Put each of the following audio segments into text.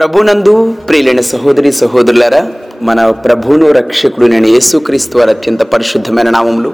ప్రభునందు ప్రియులైన సహోదరి సహోదరులారా మన ప్రభువును రక్షకుడు నేను యేసుక్రీస్తు వారి అత్యంత పరిశుద్ధమైన నామములు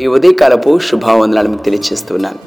ఈ ఉదయకాలపు శుభావందనాలు మీకు తెలియజేస్తున్నాను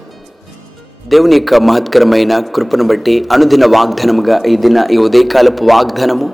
దేవుని యొక్క మహత్కరమైన కృపను బట్టి అనుదిన వాగ్దానముగా ఈ దిన ఈ ఉదయకాలపు వాగ్దానము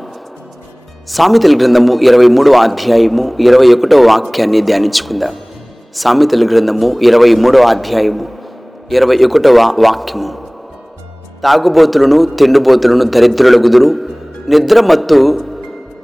సామెతల గ్రంథము ఇరవై మూడవ అధ్యాయము ఇరవై ఒకటవ వాక్యాన్ని ధ్యానించుకుందాం. సామెతల గ్రంథము ఇరవై మూడవ అధ్యాయము ఇరవై ఒకటవ వాక్యము. తాగుబోతులను తిండుబోతులను దరిద్రుల గుదురు నిద్రమత్తు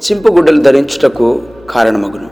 చింపుగుడ్డలు ధరించుటకు కారణమగును.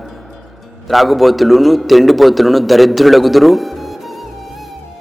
త్రాగుబోతులను తిండిపోతులను దరిద్రుల గుదురు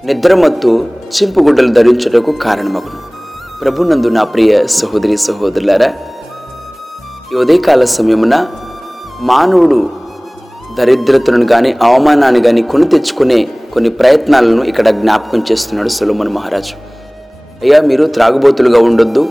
నిద్రమత్తు చింపుగుడ్డలు ధరించుటకు కారణమగును. ప్రభునందు నా ప్రియ సహోదరి సహోదరులారా ఈ ఉదయకాల సమయమున మానవుడు దరిద్రతను కానీ అవమానాన్ని కానీ కొని తెచ్చుకునే కొన్ని ప్రయత్నాలను ఇక్కడ జ్ఞాపకం చేస్తున్నాడు సొలొమన్ మహారాజు. అయ్యా మీరు త్రాగుబోతులుగా ఉండొద్దు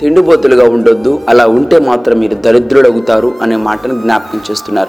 తిండిబోతులుగా ఉండొద్దు అలా ఉంటే మాత్రం మీరు దరిద్రులవుతారు అనే మాటను జ్ఞాపకం చేస్తున్నారు.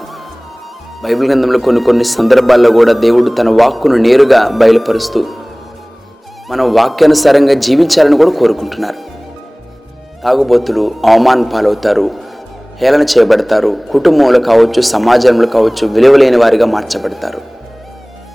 బైబిల్ గ్రంథంలో కొన్ని కొన్ని సందర్భాల్లో కూడా దేవుడు తన వాక్కును నేరుగా బయలుపరుస్తూ మనం వాక్యానుసారంగా జీవించాలని కూడా కోరుకుంటున్నారు. తాగుబోతులు అవమాన పాలవుతారు హేళన చేయబడతారు కుటుంబంలో కావచ్చు సమాజంలో కావచ్చు విలువలేని వారిగా మార్చబడతారు.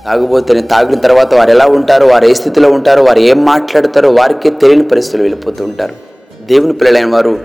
తాగుబోతుని తాగిన తర్వాత వారు ఎలా ఉంటారో? వారు ఏ స్థితిలో ఉంటారు? వారు ఏం మాట్లాడతారో? వారికే తెలియని పరిస్థితులు వెళ్ళిపోతూ ఉంటారు. దేవుని పిల్లలైన వారు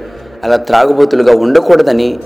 అలా త్రాగుబోతులుగా ఉండకూడదని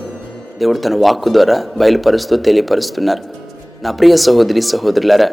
దేవుడు తన వాక్కు ద్వారా బయలుపరుస్తూ తెలియపరుస్తున్నారు. నా ప్రియ సహోదరి సహోదరులారా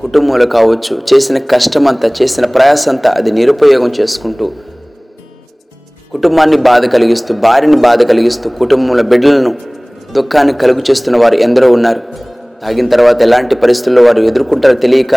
కుటుంబంలో కావచ్చు చేసిన కష్టమంతా చేసిన ప్రయాసంతా అది నిరుపయోగం చేసుకుంటూ కుటుంబాన్ని బాధ కలిగిస్తూ భార్యని బాధ కలిగిస్తూ కుటుంబంలో బిడ్డలను దుఃఖాన్ని కలుగు చేస్తున్న వారు ఎందరో ఉన్నారు. తాగిన తర్వాత ఎలాంటి పరిస్థితుల్లో వారు ఎదుర్కొంటారో తెలియక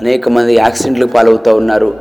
అనేక మంది యాక్సిడెంట్లకు పాలవుతూ ఉన్నారు.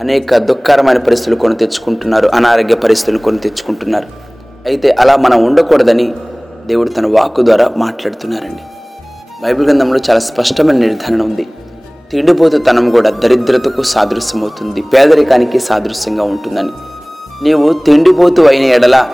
అనేక దుఃఖకరమైన పరిస్థితులు కొని తెచ్చుకుంటున్నారు. అనారోగ్య పరిస్థితులు కొని తెచ్చుకుంటున్నారు. అయితే అలా మనం ఉండకూడదని దేవుడు తన వాక్కు ద్వారా మాట్లాడుతున్నారండి. బైబిల్ గ్రంథంలో చాలా స్పష్టమైన నిర్ధారణ ఉంది. తిండిపోతుతనం కూడా దరిద్రతకు సాదృశ్యమవుతుంది. పేదరికానికి సాదృశ్యంగా ఉంటుందని. నీవు తిండిపోతు అయిన ఎడల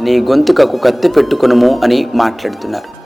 నీ గొంతుకకు కత్తి పెట్టుకునుము అని మాట్లాడుతున్నారు.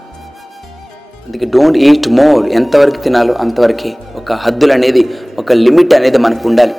అందుకే డోంట్ ఈట్ మోర్ ఎంతవరకు తినాలో అంతవరకే. ఒక హద్దులు అనేది ఒక లిమిట్ అనేది మనకు ఉండాలి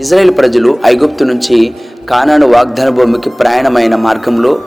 ఇజ్రాయెల్ ప్రజలు ఐగుప్తు నుంచి కానాను వాగ్దాన భూమికి ప్రయాణమైన మార్గంలో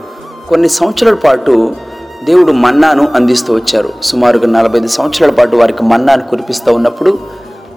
కొన్ని సంవత్సరాల పాటు దేవుడు మన్నాను అందిస్తూ వచ్చారు. సుమారుగా నలభై ఐదు సంవత్సరాల పాటు వారికి మన్నాను కురిపిస్తూ ఉన్నప్పుడు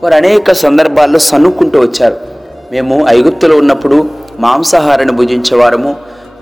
వారు అనేక సందర్భాల్లో సనుక్కుంటూ వచ్చారు. మేము ఐగుప్తులో ఉన్నప్పుడు మాంసాహారాన్ని భుజించేవారము.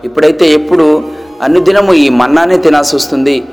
ఇప్పుడైతే ఎప్పుడు అన్ని దినము ఈ మన్నానే తినాల్సి వస్తుంది.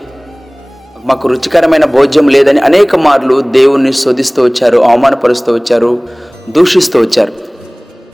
మాకు రుచికరమైన భోజ్యం లేదని అనేక మార్లు దేవుణ్ణి శోధిస్తూ వచ్చారు అవమానపరుస్తూ వచ్చారు దూషిస్తూ వచ్చారు.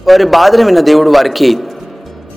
వారి బాధను విన్న దేవుడు వారికి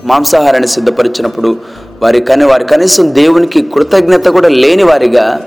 మాంసాహారాన్ని సిద్ధపరిచినప్పుడు వారి కని వారి కనీసం దేవునికి కృతజ్ఞత కూడా లేని వారిగా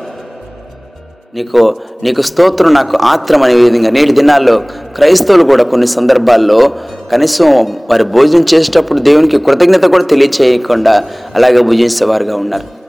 నీకు నీకు స్తోత్రం నాకు ఆత్రం అనే విధంగా నేటి దినాల్లో క్రైస్తవులు కూడా కొన్ని సందర్భాల్లో కనీసం వారి భోజనం చేసేటప్పుడు దేవునికి కృతజ్ఞత కూడా తెలియచేయకుండా అలాగే భుజించేవారుగా ఉన్నారు.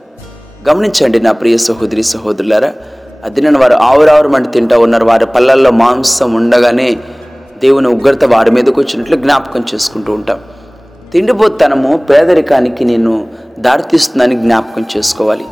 గమనించండి నా ప్రియ సహోదరి సహోదరులారా అదినని వారు ఆవురావురమంటి తింటూ ఉన్నారు. వారి పళ్ళల్లో మాంసం ఉండగానే దేవుని ఉగ్రత వారి మీదకి వచ్చినట్లు జ్ఞాపకం చేసుకుంటూ ఉంటాం. తిండిపోతనము పేదరికానికి నేను దారితీస్తుందని జ్ఞాపకం చేసుకోవాలి.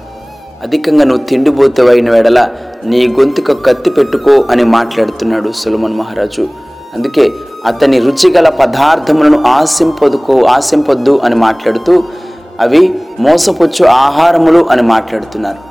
అధికంగా నువ్వు తిండిపోతవైన వేడల నీ గొంతుక కత్తి పెట్టుకో అని మాట్లాడుతున్నాడు సులమన్ మహారాజు. అందుకే అతని రుచిగల పదార్థములను ఆశింపదుకో ఆశింపొద్దు అని మాట్లాడుతూ అవి మోసపుచ్చు ఆహారములు అని మాట్లాడుతున్నారు.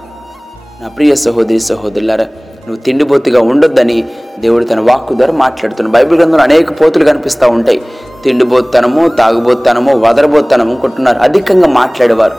నా ప్రియ సహోదరి సహోదరులారా నువ్వు తిండిపోతుగా ఉండొద్దని దేవుడు తన వాక్కు ద్వారా మాట్లాడుతున్నాడు. బైబిల్ గ్రంథంలో అనేక పోతులు కనిపిస్తూ ఉంటాయి. తిండిబోత్తనము తాగుబోతనము వదరబోత్తనము కొంటున్నారు అధికంగా మాట్లాడేవారు.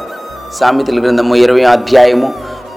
సామెతల గ్రంథము ఇరవై అధ్యాయము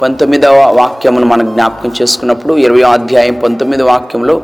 పంతొమ్మిదవ వాక్యమును మనం జ్ఞాపకం చేసుకున్నప్పుడు ఇరవై అధ్యాయం పంతొమ్మిదవ వాక్యంలో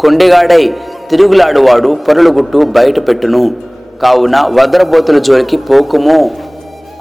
కొండెగాడై తిరుగులాడువాడు పొరలుగుట్టు బయట పెట్టును. కావున వదరబోతుల జోలికి పోకుము.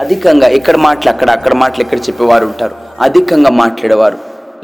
అధికంగా ఇక్కడ మాటలు అక్కడ అక్కడ మాటలు ఇక్కడ చెప్పేవారు ఉంటారు. అధికంగా మాట్లాడేవారు.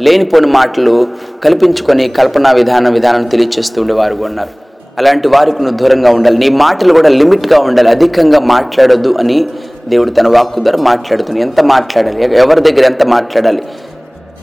లేనిపోని మాటలు కల్పించుకొని కల్పనా విధాన విధానం తెలియచేస్తూ ఉండేవారు ఉన్నారు. అలాంటి వారికి నువ్వు దూరంగా ఉండాలి. నీ మాటలు కూడా లిమిట్గా ఉండాలి. అధికంగా మాట్లాడొద్దు అని దేవుడు తన వాక్కు ద్వారా మాట్లాడుతుంది ఎంత మాట్లాడాలి? ఎవరి దగ్గర ఎంత మాట్లాడాలి?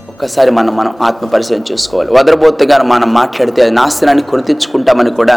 ఒక్కసారి మనం మనం ఆత్మ పరిశీలన చేసుకోవాలి. వదరబోతుగా మనం మాట్లాడితే అది నాశనాన్ని కొని తెచ్చుకుంటామని కూడా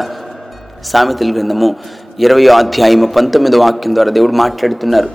సామెతల గ్రంథము ఇరవై అధ్యాయము పంతొమ్మిది వాక్యం ద్వారా దేవుడు మాట్లాడుతున్నారు.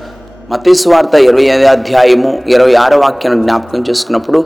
మతేశ్వార్త ఇరవై ఐదు అధ్యాయము ఇరవై ఆరో వాక్యాన్ని జ్ఞాపకం చేసుకున్నప్పుడు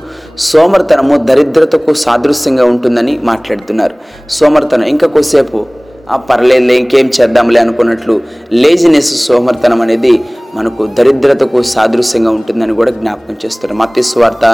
సోమర్తనము దరిద్రతకు సాదృశ్యంగా ఉంటుందని మాట్లాడుతున్నారు. సోమర్తనం ఇంకా కొద్దిసేపు ఆ పర్లేదులే ఇంకేం చేద్దాంలే అనుకున్నట్లు లేజినెస్ సోమర్తనం అనేది మనకు దరిద్రతకు సాదృశ్యంగా ఉంటుందని కూడా జ్ఞాపకం చేస్తున్నారు. మత్స్సు వార్త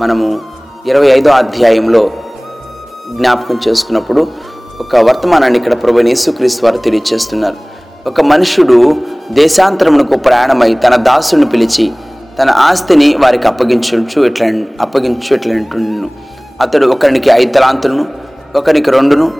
మనము ఇరవై ఐదో అధ్యాయంలో జ్ఞాపకం చేసుకున్నప్పుడు ఒక వర్తమానాన్ని ఇక్కడ ప్రభు యేసుక్రీస్తు వారు తెలియచేస్తున్నారు ఒక మనుషుడు దేశాంతరమునకు ప్రయాణమై తన దాసుని పిలిచి తన ఆస్తిని వారికి అప్పగించు ఇట్లా అప్పగించు ఇట్లా అతడు ఒకరికి ఐదు తలాంతులను ఒకరికి రెండును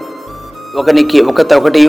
ఒకనికి ఒక ఒకటి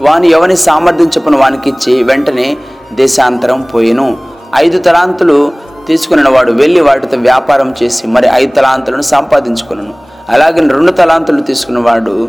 వాని ఎవని సామర్థ్యం చొప్పున వానికిచ్చి వెంటనే దేశాంతరం పోయెను. ఐదు తలాంతులు తీసుకున్న వాడు వెళ్ళి వాటితో వ్యాపారం చేసి మరి ఐదు తలాంతులను సంపాదించుకున్నాను అలాగే రెండు తలాంతులు తీసుకున్నవాడు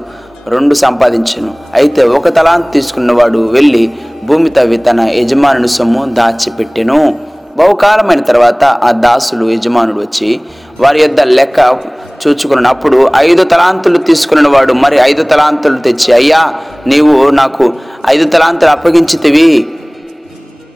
రెండు సంపాదించను. అయితే ఒక తలాంతు తీసుకున్నవాడు వెళ్ళి భూమి తవ్వి తన యజమానుని సొమ్ము దాచిపెట్టెను. బహుకాలమైన తర్వాత ఆ దాసులు యజమానుడు వచ్చి వారి యొద్ద లెక్క చూచుకున్నప్పుడు ఐదు తలాంతులు తీసుకున్న వాడు మరి ఐదు తలాంతులు తెచ్చి అయ్యా నీవు నాకు ఐదు తలాంతులు అప్పగించితివి.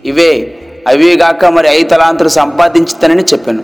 ఇవే అవే గాక మరి ఐదు తలాంతులు సంపాదించుతానని చెప్పాను.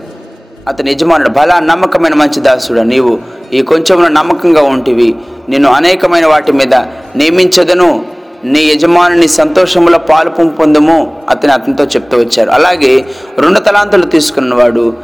అతని యజమానుడు బలా నమ్మకమైన మంచి దాసుడు నీవు ఈ కొంచెమున నమ్మకంగా ఉంటివి. నిన్ను అనేకమైన వాటి మీద నియమించదను. నీ యజమానుని సంతోషముల పాలు పొందుము అతని అతనితో చెప్తూ వచ్చారు. అలాగే రెండు తలాంతులు తీసుకున్నవాడు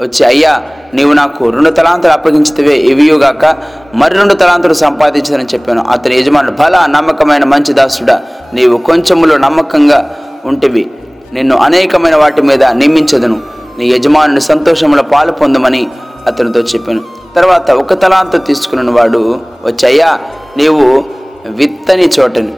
వచ్చి అయ్యా నీవు నాకు రెండు తలాంతులు అప్పగించితివే ఇవియుగాక మరి రెండు తలాంతులు సంపాదించదని చెప్పాను. అతని యజమానుడు బల నమ్మకమైన మంచి దాసుడా నీవు కొంచెములో నమ్మకంగా ఉంటివి. నిన్ను అనేకమైన వాటి మీద నియమించదును. నీ యజమానుని సంతోషముల పాలు పొందమని అతనితో చెప్పాను. తర్వాత ఒక తలాంతు తీసుకున్న వాడు వచ్చయ్యా నీవు విత్తని చోటని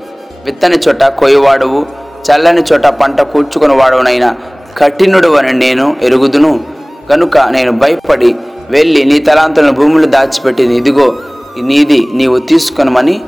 విత్తని చోట కొయ్యవాడవు చల్లని చోట పంట కూర్చుకుని వాడవునైనా కఠినుడు అని నేను ఎరుగుదును. కనుక నేను భయపడి వెళ్ళి నీ తలాంతులను భూములు దాచిపెట్టి ఇదిగో నీది నీవు తీసుకొనమని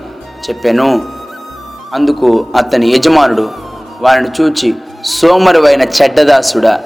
చెప్పాను. అందుకు అతని యజమానుడు వారిని చూచి సోమరువైన చెడ్డదాసుడా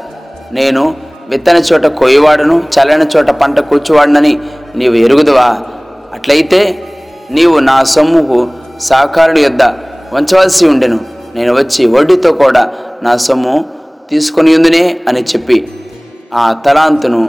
నేను విత్తన చోట కొయ్యవాడును చల్లని చోట పంట కూర్చువాడునని నీవు ఎరుగుదువా? అట్లయితే నీవు నా సొమ్ముకు సహకారుడి యొద్ద ఉంచవలసి ఉండెను. నేను వచ్చి వడ్డీతో కూడా నా సొమ్ము తీసుకొని ఉందినే అని చెప్పి ఆ తలాంతును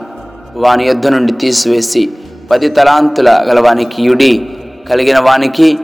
వాని యొద్ద నుండి తీసివేసి పది తలాంతుల గలవానికి యుడి కలిగిన వానికి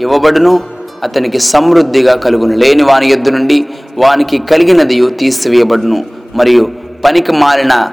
ఇవ్వబడును. అతనికి సమృద్ధిగా కలుగును. లేని వాని యొద్ద నుండి వానికి కలిగినది తీసివేయబడును. మరియు పనికి మారిన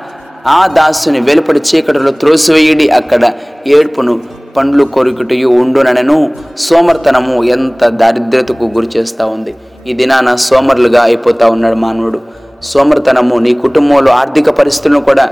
ఆ దాసుని వెలుపడి చీకటిలో త్రోసివేయడి అక్కడ ఏడ్పును పండ్లు కొరుకుటయు ఉండుననను. సోమర్తనము ఎంత దారిద్రతకు గురి చేస్తూ ఉంది. ఈ దినాన సోమరులుగా అయిపోతా ఉన్నాడు మానవుడు. సోమర్తనము నీ కుటుంబంలో ఆర్థిక పరిస్థితులను కూడా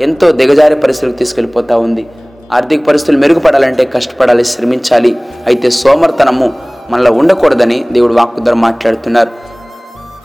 ఎంతో దిగజారి పరిస్థితులకు తీసుకెళ్ళిపోతూ ఉంది. ఆర్థిక పరిస్థితులు మెరుగుపడాలంటే కష్టపడాలి శ్రమించాలి. అయితే సోమర్తనము మనలో ఉండకూడదని దేవుడు వాక్కు మాట్లాడుతున్నారు.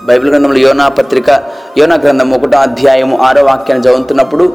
బైబిల్ గ్రంథంలో యోనా పత్రిక యోనా గ్రంథం ఒకటో అధ్యాయము ఆరో వాక్యాన్ని చదువుతున్నప్పుడు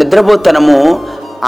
నిద్రపోతనము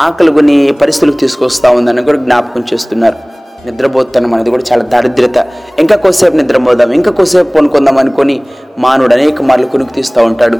ఆకలి కొని పరిస్థితులకు తీసుకొస్తా ఉందని కూడా జ్ఞాపకం చేస్తున్నారు. నిద్రపోతనం అనేది కూడా చాలా దారిద్రత ఇంకా కొద్దిసేపు నిద్రపోదాం ఇంకా కొద్దిసేపు పొనుకుందాం అనుకొని మానవుడు అనేక మార్లు కొనుక్కు తీస్తూ ఉంటాడు.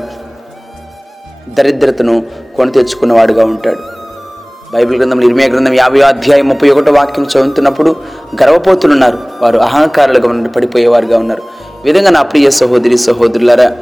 దరిద్రతను కొని తెచ్చుకున్నవాడుగా ఉంటాడు. బైబిల్ గ్రంథంలో ఇరిమే గ్రంథం యాభై అధ్యాయం ముప్పై ఒకటో వాక్యం చదువుతున్నప్పుడు గర్వపోతులు ఉన్నారు వారు అహంకారులుగా ఉండి పడిపోయేవారుగా ఉన్నారు. విధంగా నా ప్రియ సహోదరి సహోదరులారా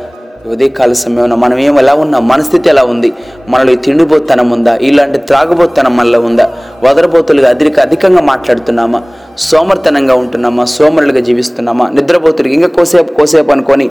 ఉదయకాల సమయంలో మనం ఏం ఎలా ఉన్నాం మన స్థితి ఎలా ఉంది? మనలో తిండిపోతనం ఉందా? ఇలాంటి త్రాగబోతనం మనలో ఉందా? వదరబోతులుగా అధిక అధికంగా మాట్లాడుతున్నామా? సోమర్తనంగా ఉంటున్నామా? సోమరులుగా జీవిస్తున్నామా? నిద్రపోతులుగా ఇంకా కోసేపు కోసేపు అనుకొని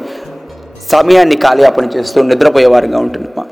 సమయాన్ని కాలయాపన చేస్తూ నిద్రపోయేవారుగా ఉంటున్నామా?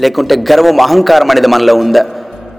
లేకుంటే గర్వం అహంకారం అనేది మనలో ఉందా?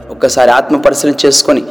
ఒక్కసారి ఆత్మ పరిశీలన చేసుకొని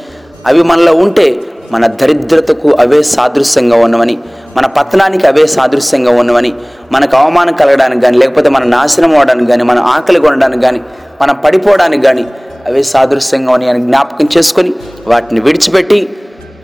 అవి మనలో ఉంటే మన దరిద్రతకు అవే సాదృశ్యంగా ఉన్నవని మన పతనానికి అవే సాదృశ్యంగా ఉన్నవని మనకు అవమానం కలగడానికి కానీ లేకపోతే మన నాశనం అవడానికి కానీ మన ఆకలి కొనడానికి కానీ మనం పడిపోవడానికి కానీ అవే సాదృశ్యంగా ఉన్నాయి అని జ్ఞాపకం చేసుకొని వాటిని విడిచిపెట్టి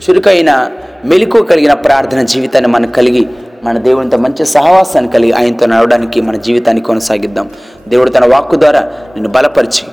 చురుకైన మెలకు కలిగిన ప్రార్థన జీవితాన్ని మనకు కలిగి మన దేవునితో మంచి సహవాసాన్ని కలిగి ఆయనతో నడవడానికి మన జీవితాన్ని కొనసాగిద్దాం. దేవుడు తన వాక్కు ద్వారా నిన్ను బలపరిచి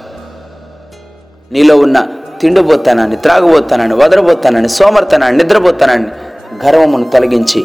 నీలో ఉన్న తిండిపోతానని త్రాగబోతానని వదరబోతానని సోమర్తనాన్ని నిద్రపోతానని గర్వమును తొలగించి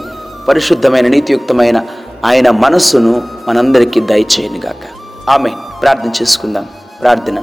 పరిశుద్ధమైన నీతియుక్తమైన ఆయన మనస్సును మనందరికీ దయచేయనుగాక. ఆమె ప్రార్థన చేసుకుందాం. ప్రార్థన.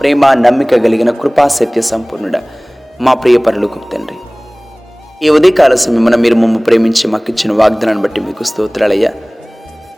ప్రేమ నమ్మిక కలిగిన కృపా సత్య సంపూర్ణుడ మా ప్రియ పరులకు తండ్రి. ఈ ఉదయకాల సమయమున మీరు మమ్మ ప్రేమించి మాకు ఇచ్చిన వాగ్దానాన్ని బట్టి మీకు స్తోత్రాలయ్యా.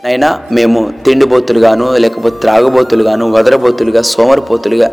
నైనా మేము తిండిబోతులుగాను లేకపోతే త్రాగుబోతులుగాను వదరబోతులుగా సోమరపోతులుగా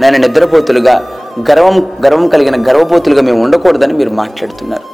నాయన నిద్రపోతులుగా గర్వం గర్వం కలిగిన గర్వపోతులుగా మేము ఉండకూడదని మీరు మాట్లాడుతున్నారు.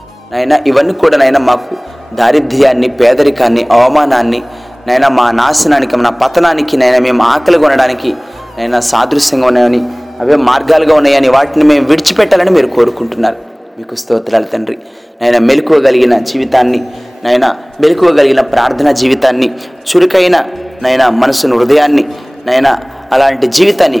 నాయన ఇవన్నీ కూడా నాయన మాకు దారిద్ర్యాన్ని పేదరికాన్ని అవమానాన్ని నైనా మా నాశనానికి మా పతనానికి నైనా మేము ఆకలి కొనడానికి నైనా సాదృశ్యంగా ఉన్నాయని అవే మార్గాలుగా ఉన్నాయని వాటిని మేము విడిచిపెట్టాలని మీరు కోరుకుంటున్నారు. మీకు స్తోత్రాలు తండ్రి. నైనా మెలకువగలిగిన జీవితాన్ని నైనా మెలకువగలిగిన ప్రార్థన జీవితాన్ని చురుకైన నైనా మనసును హృదయాన్ని నైనా అలాంటి జీవితాన్ని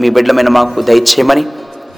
మీ బిడ్డలమైన మాకు దయచేయమని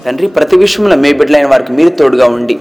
తండ్రి ప్రతి విషయంలో మీ బిడ్డలైన వారికి మీరు తోడుగా ఉండి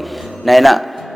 నైనా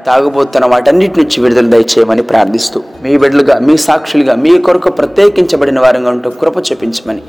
తాగుబోతున్న వాటన్నిటి నుంచి విడుదల దయచేయమని ప్రార్థిస్తూ మీ బిడ్డలుగా మీ సాక్షులుగా మీ కొరకు ప్రత్యేకించబడిన వారంగా ఉంటూ కృప చూపించమని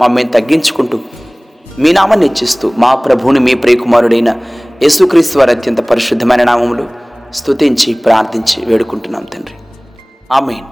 మమ్మల్ని తగ్గించుకుంటూ మీ నామాన్ని ఇచ్చిస్తూ మా ప్రభువుని మీ ప్రియకుమారుడైన యేసుక్రీస్తు వారి అత్యంత పరిశుద్ధమైన నామములు స్తుతించి ప్రార్థించి వేడుకుంటున్నాం తండ్రి. ఆమెన్.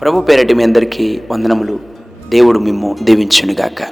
ప్రభు పేరటి మీ అందరికీ వందనములు. దేవుడు మిమ్ము దీవించునుగాక.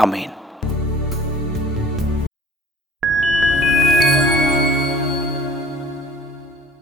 ఆమెన్.